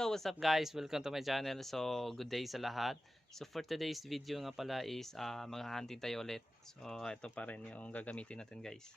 So what's up guys, welcome to my channel. So good day sa lahat. So for today's video nga pala is uh, mga hunting tayo ulit. So ito pa rin yung gagamitin natin guys.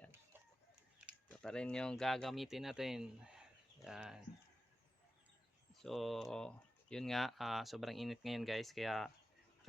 Yan. Ito pa rin yung gagamitin natin. Yan. So yun nga, ah, sobrang init ngayon guys. Kaya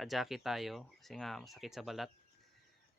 ka-jacket tayo kasi nga masakit sa balat.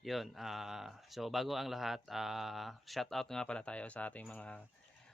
Yun. ah so bago ang lahat, uh, shout out nga pala tayo sa ating mga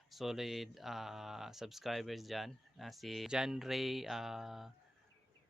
solid ah, subscribers dyan na si John Ray ah,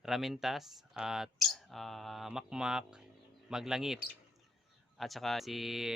Ramintas at ah, Makmak Maglangit. At saka si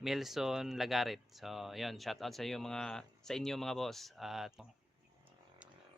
Milson Lagarit. So yun shout out sa iyo mga sa inyo mga boss. At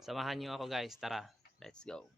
samahan niyo ako guys. Tara let's go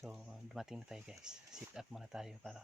So, dumating na tayo guys. Sit up muna tayo para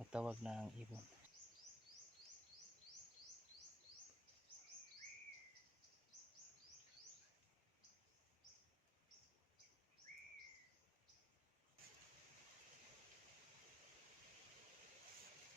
magtawag ng ibon.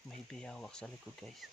May biyawak sa likod guys.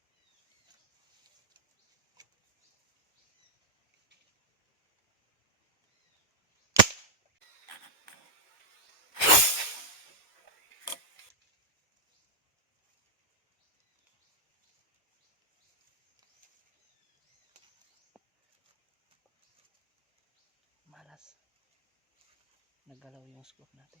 Naggalaw yung scope natin.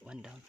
One down.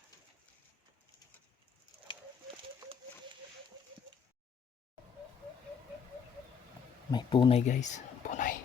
May punay guys. Punay.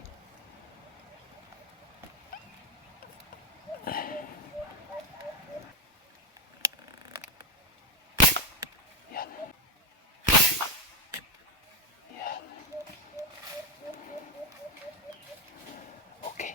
Yan. Yan. Okay.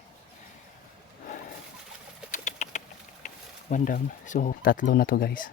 One down. So, tatlo na to guys.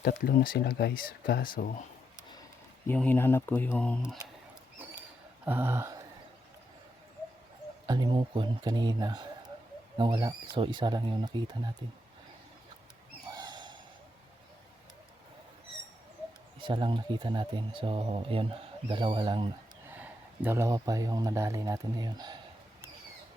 Tatlo na sila guys. Kaso, yung hinanap ko yung ah alimukon kanina. Nawala. So isa lang yung nakita natin. Isa lang nakita natin. So yun dalawa lang. Dalawa pa yung nadali natin ngayon.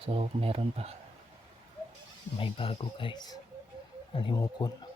So meron pa. May bago guys. Alimukon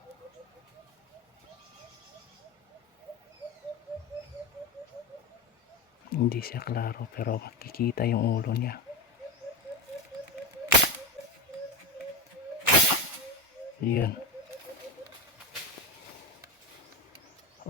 hindi siya klaro pero makikita yung ulo niya. Yun.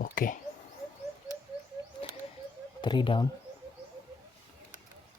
Okay. 3 down.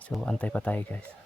So antay pa tayo guys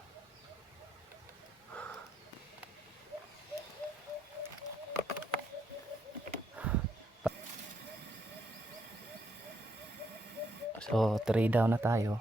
So, 3 down na tayo.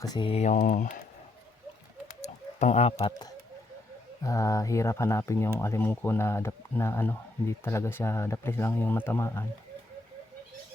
Kasi yung pang-apat, ah, hirap hanapin yung alimuko na, na ano, hindi talaga siya daplis lang yung matamaan.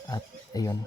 At, ayun.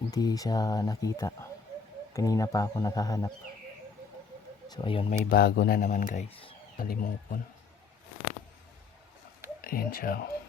Hindi siya nakita. Kanina pa ako nakahanap. So, ayun, may bago na naman guys. Alimukon. Ayan siya.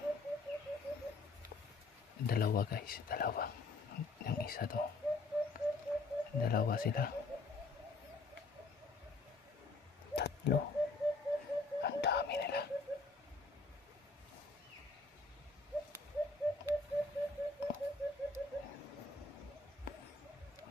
Dalawa guys, dalawa. Yung isa to. Dalawa sila. Tatlo. Ang dami nila.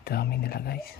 Dami nila guys.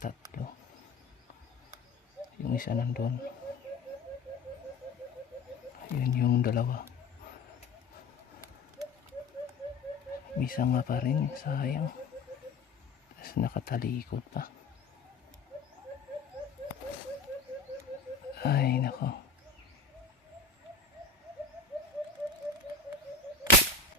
Tatlo. Yung isa nandun. Yun yung dalawa. May isa nga pa rin. Sayang. Nakatalikod pa. Ay, nako.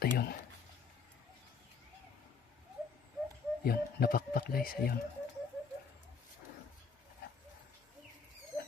Ayun. Yun, napakpak guys, ayun.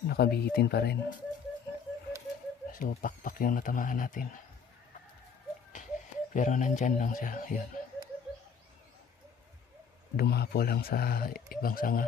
Nakabihitin pa rin. So, pakpak yung natamaan natin. Pero nandyan lang siya, ayun. Dumapo lang sa ibang sanga.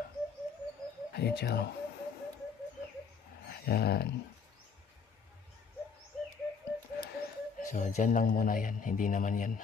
Ayun siya, oh. Ayan. So, dyan lang muna yan. Hindi naman yan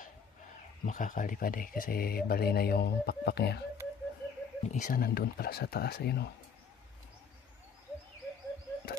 makakalipad eh. Kasi bali na yung pakpak niya. Yung isa nandun pala sa taas. Ayun o.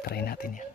Tatry natin yan.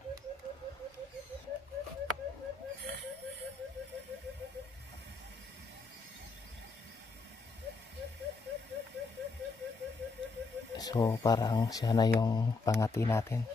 So, parang siya na yung pangati natin.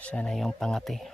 Siya na yung pangati.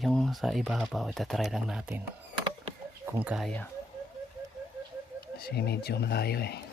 Yung sa ibabaw, itatry lang natin kung kaya. Kasi medyo malayo eh.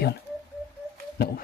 Yun. No.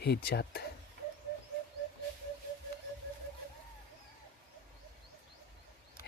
Headshot.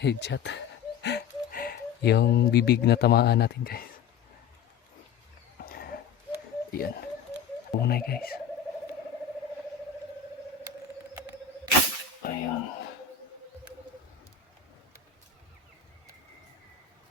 Headshot. Yung bibig na tamaan natin guys. Yan. Unay guys. Ayan.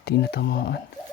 Di natamaan.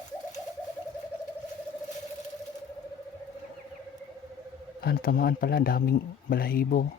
Ah, natamaan pala. Daming balahibo.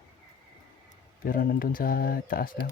Pero nandun sa taas lang.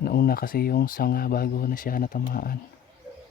Nauna kasi yung sanga bago na siya natamaan.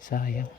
Sayang.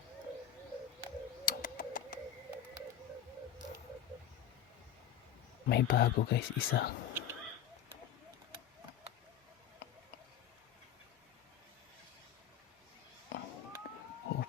May bago guys, isa.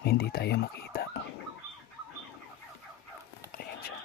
Hindi tayo makita. Ayan siya.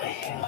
Ayan.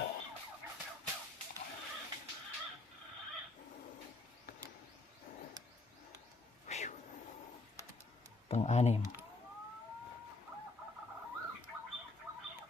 Pang-anim.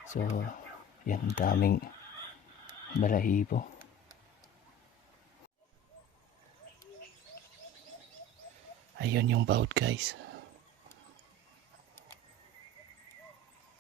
So, yan daming balahibo. Ayun yung baut guys.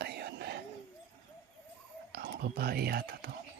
Ayun. Ang babae yata to.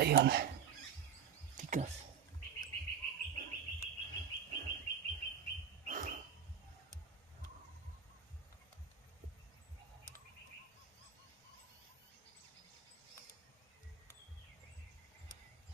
Ayun. Tigas.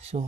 So,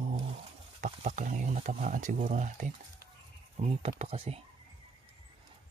pakpak lang yung natamaan siguro natin. Umipat pa kasi.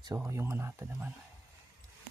So, yung manata naman.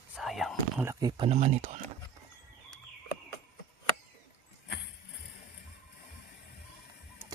Sayang, ang laki pa naman ito.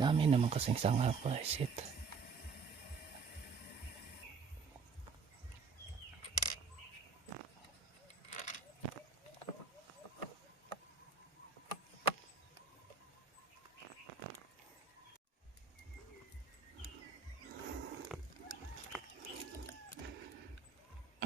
Dami naman kasing sanga pa. Shit.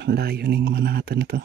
Layo ning manata na to.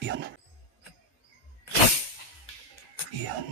Yun. Yun.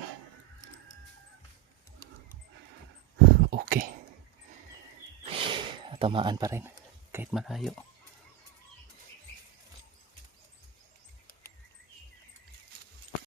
Okay. Tamaan pa rin. Kahit malayo.